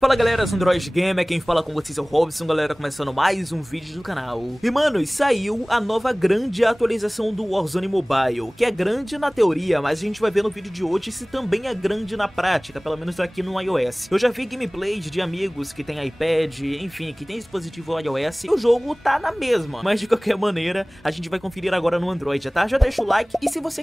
Fala galera, Android Gamer, quem fala com vocês é o Robson, galera, começando mais um vídeo do canal. E mano, saiu a nova grande atualização do Warzone Mobile, que é grande na teoria, mas a gente vai ver no vídeo de hoje se também é grande na prática, pelo menos aqui no iOS. Eu já vi gameplays de amigos que tem iPad, enfim, que tem dispositivo iOS, e o jogo tá na mesma. Mas de qualquer maneira, a gente vai conferir agora no Android, tá? Já deixa o like, e se você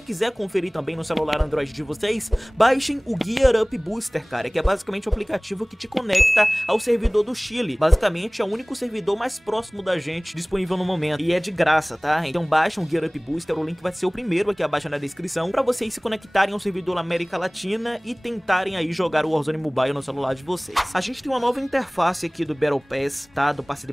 quiser conferir também no celular Android de vocês, baixem o Gear Up Booster, cara, que é basicamente o um aplicativo que te conecta conecta ao servidor do Chile. Basicamente é o único servidor mais próximo da gente disponível no momento. E é de graça, tá? Então baixa um Gear Up Booster, o link vai ser o primeiro aqui abaixo na descrição, para vocês se conectarem ao servidor na América Latina e tentarem aí jogar o Warzone Mobile no celular de vocês. A gente tem uma nova interface aqui do Battle Pass, tá? Do passe de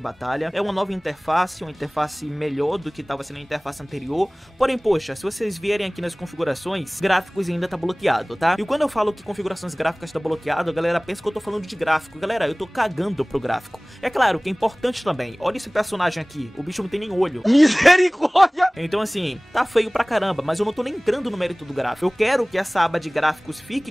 batalha. É uma nova interface, uma interface melhor do que estava sendo a interface anterior. Porém, poxa, se vocês vierem aqui nas configurações, gráficos ainda tá bloqueado, tá? E quando eu falo que configurações gráficas tá bloqueado, a galera pensa que eu tô falando de gráfico gráfico. Galera, eu tô cagando pro gráfico. É claro que é importante também. Olha esse personagem aqui. O bicho não tem nem olho. Misericórdia! Então, assim, tá feio pra caramba, mas eu não tô nem entrando no mérito do gráfico. Eu quero que essa aba de gráficos fique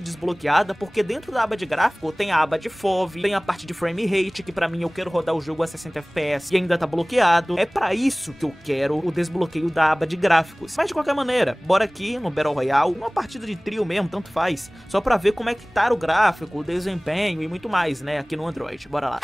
desbloqueada, porque dentro da aba de gráfico tem a aba de FOV, tem a parte de frame rate, que pra mim eu quero rodar o jogo a 60 FPS e ainda tá bloqueado. É pra isso que eu quero o desbloqueio da aba de gráficos. Mas de qualquer maneira, bora aqui no Battle Royale, uma partida de trio mesmo, tanto faz, só pra ver como é que tá o gráfico, o desempenho e muito mais, né, aqui no Android. Bora lá.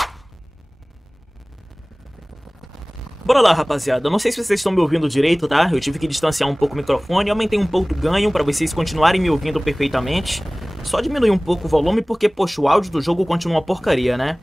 Bora lá, rapaziada. Não sei se vocês estão me ouvindo direito, tá? Eu tive que distanciar um pouco o microfone, aumentei um pouco o ganho para vocês continuarem me ouvindo perfeitamente. Só diminuir um pouco o volume porque, poxa, o áudio do jogo continua uma porcaria, né?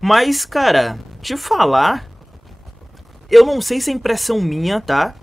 Mas, cara, te falar... Eu não sei se é impressão minha, tá?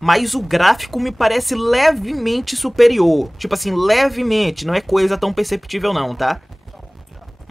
Mas o gráfico me parece levemente superior. Tipo assim, levemente. Não é coisa tão perceptível não, tá?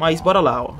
Mas bora lá, ó.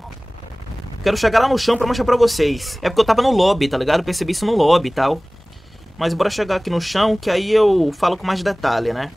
Quero chegar lá no chão pra mostrar pra vocês. É porque eu tava no lobby, tá ligado? Eu percebi isso no lobby e tal. Mas bora chegar aqui no chão, que aí eu falo com mais detalhe, né?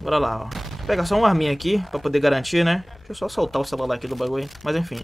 Bora lá, ó. Vou pegar só uma arminha aqui, pra poder garantir, né? Deixa eu só soltar o celular aqui do bagulho. Mas enfim.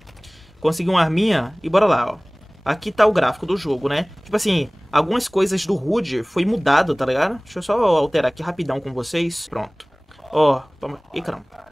Consegui uma arminha e bora lá, ó. Aqui tá o gráfico do jogo, né? Tipo assim, algumas coisas do HUD foi mudado, tá ligado? Deixa eu só alterar aqui rapidão com vocês. Pronto. Ó, toma... Ih, caramba.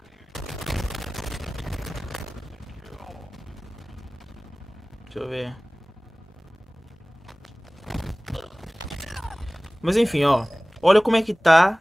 Deixa eu ver. Mas enfim, ó. Olha como é que tá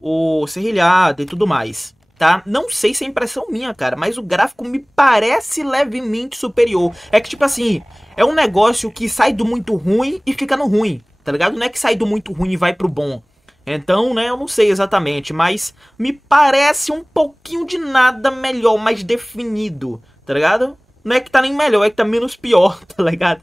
o serrilhado e tudo mais, tá? Não sei se é impressão minha, cara, mas o gráfico me parece levemente superior. É que, tipo assim, é um negócio que sai do muito ruim e fica no ruim, tá ligado? Não é que sai do muito ruim e vai pro bom. Então, né, eu não sei exatamente, mas me parece um pouquinho de nada melhor, mais definido, tá ligado? Não é que tá nem melhor, é que tá menos pior, tá ligado?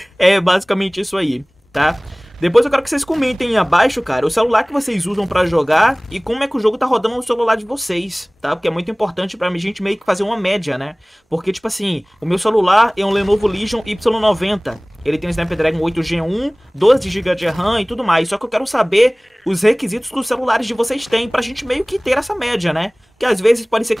É basicamente isso aí, tá? Depois eu quero que vocês comentem abaixo, cara, o celular que vocês usam pra jogar e como é que o jogo tá rodando no celular de vocês, tá? Porque é muito importante pra gente meio que fazer uma média, né? Porque, tipo assim, o meu celular é um Lenovo Legion Y90. Ele tem um Snapdragon 8G1, 12 GB de RAM e tudo mais. Só que eu quero saber os requisitos que os celulares de vocês têm pra gente meio que ter essa média, né? Que às vezes pode ser que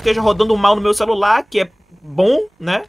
esteja rodando mal no meu celular, que é bom, né?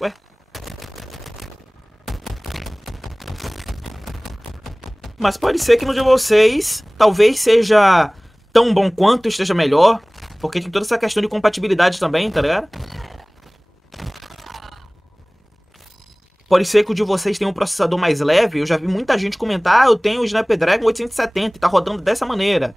Ué? Mas pode ser que no de vocês talvez seja tão bom quanto esteja melhor. Porque tem toda essa questão de compatibilidade também, tá ligado? Pode ser que o de vocês tenha um processador mais leve. Eu já vi muita gente comentar, ah, eu tenho o Snapdragon 870 e tá rodando dessa maneira.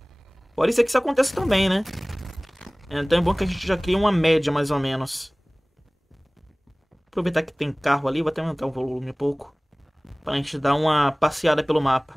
Pode ser que isso aconteça também, né? Então é bom que a gente já cria uma média, mais ou menos. Aproveitar que tem carro ali, vou até aumentar o volume um pouco. Pra gente dar uma passeada pelo mapa.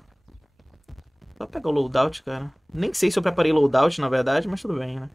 Só pegar o loadout, cara. Nem sei se eu preparei loadout, na verdade, mas tudo bem, né?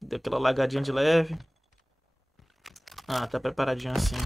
Deu aquela lagadinha de leve. Ah, tá preparadinho assim.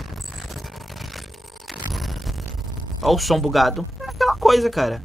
Olha o som bugado. É aquela coisa, cara.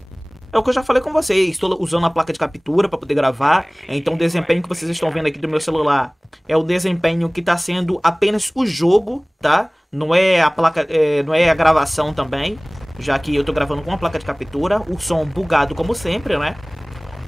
É o que eu já falei com vocês, estou usando a placa de captura para poder gravar, então o desempenho que vocês estão vendo aqui do meu celular é o desempenho que está sendo apenas o jogo, tá? Não é a placa, é, não é a gravação também, já que eu estou gravando com a placa de captura, o som bugado como sempre, né?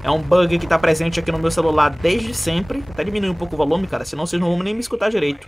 É um bug que está presente aqui no meu celular desde sempre, até diminuir um pouco o volume, cara, senão vocês não vão nem me escutar direito.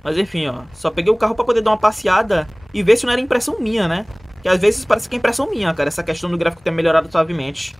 Mas enfim, ó, só peguei o carro para poder dar uma passeada e ver se não era impressão minha, né? Que às vezes parece que é impressão minha, cara, essa questão do gráfico ter melhorado suavemente.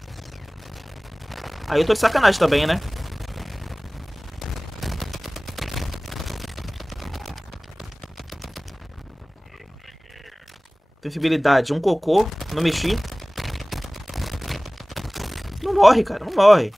Aí eu tô de sacanagem também, né? Sensibilidade, um cocô, não mexi. Não morre, cara, não morre.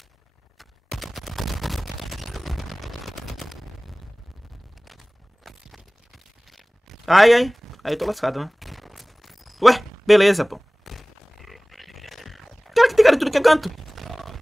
Ai, ai. Aí eu tô lascado, né? Ué, beleza, pô. Cara, que tem cara tudo que é canto.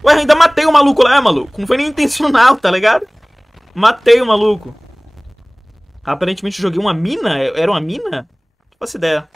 Ué, ainda matei o maluco lá, maluco. Não foi nem intencional, tá ligado? Matei o maluco. Aparentemente joguei uma mina? Era uma mina? Não faço ideia.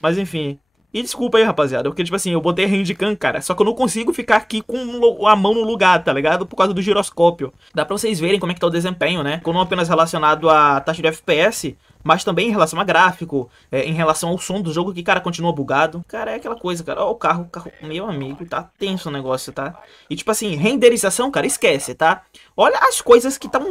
Mas enfim. E desculpa aí, rapaziada, porque, tipo assim, eu botei handcam, cara, só que eu não consigo ficar aqui com a mão no lugar, tá ligado? Por causa do giroscópio. Dá pra vocês verem como é que tá o desempenho, né? Não apenas relacionado à taxa de FPS, mas também em relação a gráfico, é, em relação ao som do jogo, que, cara, continua bugado. Cara, é aquela coisa, cara, ó o carro, o carro, meu amigo, tá tenso o negócio, tá? E, tipo assim, renderização, cara, esquece, tá? Olha as coisas que estão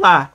lá,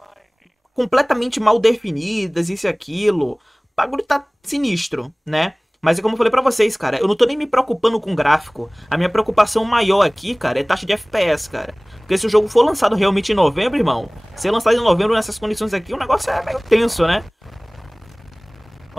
completamente mal definidas, isso e aquilo. O bagulho tá sinistro, né? Mas é como eu falei pra vocês, cara, eu não tô nem me preocupando com gráfico. A minha preocupação maior aqui, cara, é taxa de FPS, cara. Porque se o jogo for lançado realmente em novembro, irmão, ser lançado em novembro nessas condições aqui, o negócio é meio tenso, né?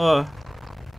Ó,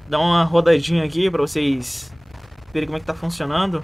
dá uma rodadinha aqui pra vocês verem como é que tá funcionando.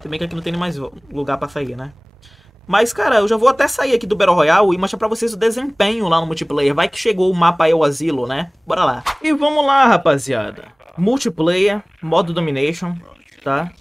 Também que aqui não tem mais lugar pra sair, né? Mas, cara, eu já vou até sair aqui do Battle Royale e mostrar pra vocês o desempenho lá no multiplayer. Vai que chegou o mapa El Asilo, né? Bora lá. E vamos lá, rapaziada. Multiplayer, modo Domination, tá?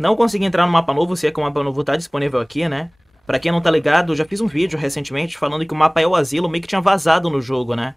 Não consegui entrar no mapa novo, se é que o mapa novo tá disponível aqui, né? Pra quem não tá ligado, eu já fiz um vídeo recentemente falando que o mapa El Asilo meio que tinha vazado no jogo, né?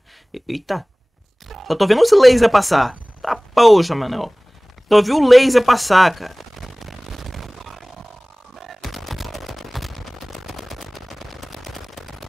Eita. Só tô vendo os lasers passar. Tá, poxa, mano. Tô vendo o laser passar, cara.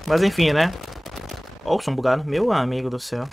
Mas enfim, né? Ó, o som bugado. Meu amigo do céu.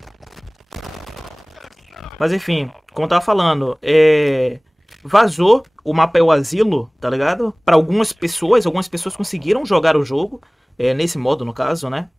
Mas enfim, como eu tava falando, é... Vazou o mapa é o asilo, tá ligado? Para algumas pessoas, algumas pessoas conseguiram jogar o jogo, é, nesse modo no caso, né?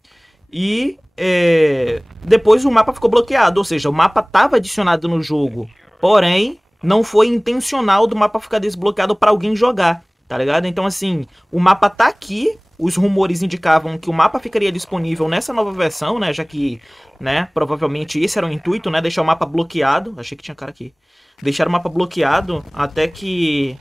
E é... depois o mapa ficou bloqueado, ou seja, o mapa tava adicionado no jogo, porém não foi intencional do mapa ficar desbloqueado para alguém jogar, tá ligado? Então assim, o mapa tá aqui, os rumores indicavam que o mapa ficaria disponível nessa nova versão, né? Já que, né, provavelmente esse era o intuito, né? Deixar o mapa bloqueado. Achei que tinha cara aqui. Deixar o mapa bloqueado até que...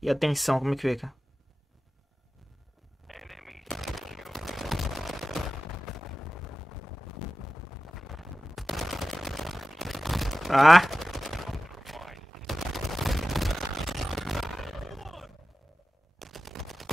E atenção, como é que fica? Ah!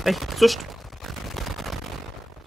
Ai, susto.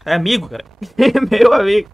É amigo, cara. Meu amigo.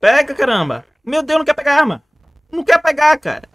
Pega, caramba. Meu Deus, não quer pegar arma. Não quer pegar, cara.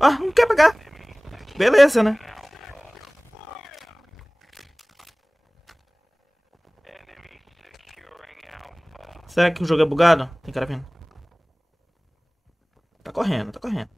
Ah, não quer pegar. Beleza, né? Será que o jogo é bugado? Tem cara vindo. Tá correndo, tá correndo.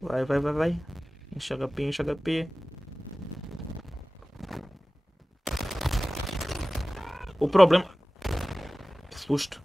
Vai, vai, vai, vai. Enche HP, enche HP. O problema... Que susto.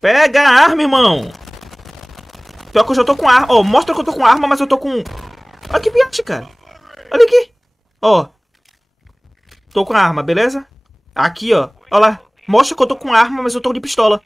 Pega a arma, irmão! Pior que eu já tô com arma. Ó, oh, mostra que eu tô com arma, mas eu tô com... Olha que piate, cara. Olha aqui. Ó. Oh. Tô com arma, beleza? Aqui, ó. Olha lá. Mostra que eu tô com arma, mas eu tô de pistola.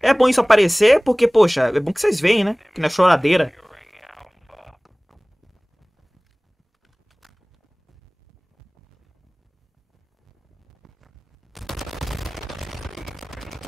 É bom isso aparecer, porque, poxa, é bom que vocês veem, né? Que não é choradeira.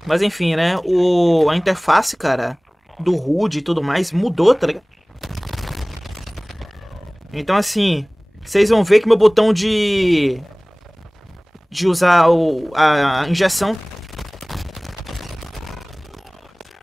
Mas enfim, né? O, a interface, cara, do HUD e tudo mais mudou, tá ligado? Então, assim, vocês vão ver que meu botão de... De usar o, a injeção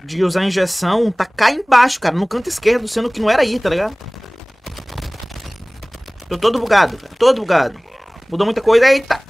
de usar a injeção tá cá embaixo, cara, no canto esquerdo, sendo que não era aí, tá ligado? Tô todo bugado, cara, todo bugado. Mudou muita coisa, eita!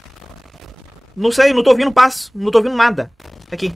Não sei, não tô ouvindo passo, não tô ouvindo nada. Aqui.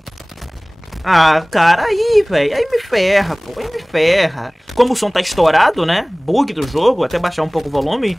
Ah, cara, aí, velho, aí me ferra, pô, aí me ferra. Como o som tá estourado, né, bug do jogo, até baixar um pouco o volume,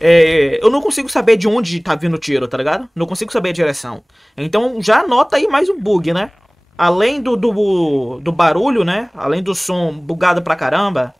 é, eu não consigo saber de onde tá vindo o tiro, tá ligado? Não consigo saber a direção. Então já anota aí mais um bug, né? além do, do, do barulho, né? Além do som bugado pra caramba,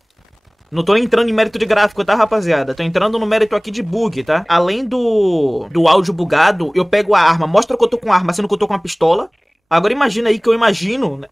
não tô entrando em mérito de gráfico, tá, rapaziada? Tô entrando no mérito aqui de bug, tá? Além do, do áudio bugado, eu pego a arma, mostra que eu tô com arma, sendo que eu tô com uma pistola. Agora imagina aí que eu imagino... Né?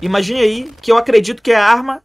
Imagine aí que eu acredito que é arma,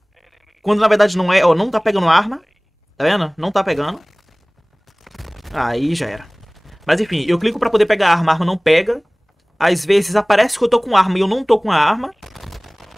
quando na verdade não é, ó, não tá pegando arma. Tá vendo? Não tá pegando. Aí já era. Mas enfim, eu clico pra poder pegar a arma, a arma não pega. Às vezes aparece que eu tô com arma e eu não tô com a arma.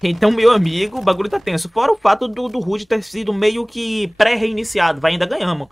Então, meu amigo, o bagulho tá tenso. Fora o fato do, do HUD ter sido meio que pré-reiniciado, vai, ainda ganhamos.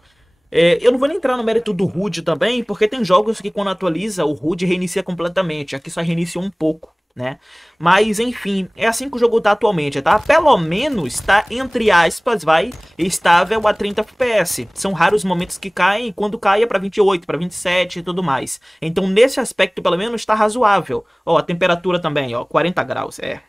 É, eu não vou nem entrar no mérito do HUD também, porque tem jogos que quando atualiza, o HUD reinicia completamente. Aqui só reiniciou um pouco, né? Mas, enfim, é assim que o jogo tá atualmente, tá? Pelo menos tá, entre aspas, vai, estável a 30 FPS. São raros momentos que caem, quando cai é pra 28, pra 27 e tudo mais. Então, nesse aspecto, pelo menos, tá razoável. Ó, a temperatura também, ó, 40 graus, é...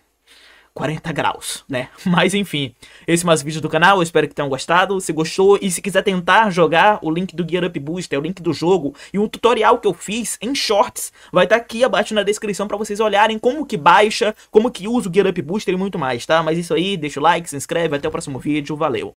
40 graus, né? Mas enfim, esse é mais vídeo do canal, eu espero que tenham gostado. Se gostou e se quiser tentar jogar, o link do Gear Up Booster, o link do jogo e um tutorial que eu fiz em shorts vai estar tá aqui abaixo na descrição para vocês olharem como que baixa, como que usa o Gear Up Booster e muito mais, tá? Mas isso aí, deixa o like, se inscreve, até o próximo vídeo, valeu!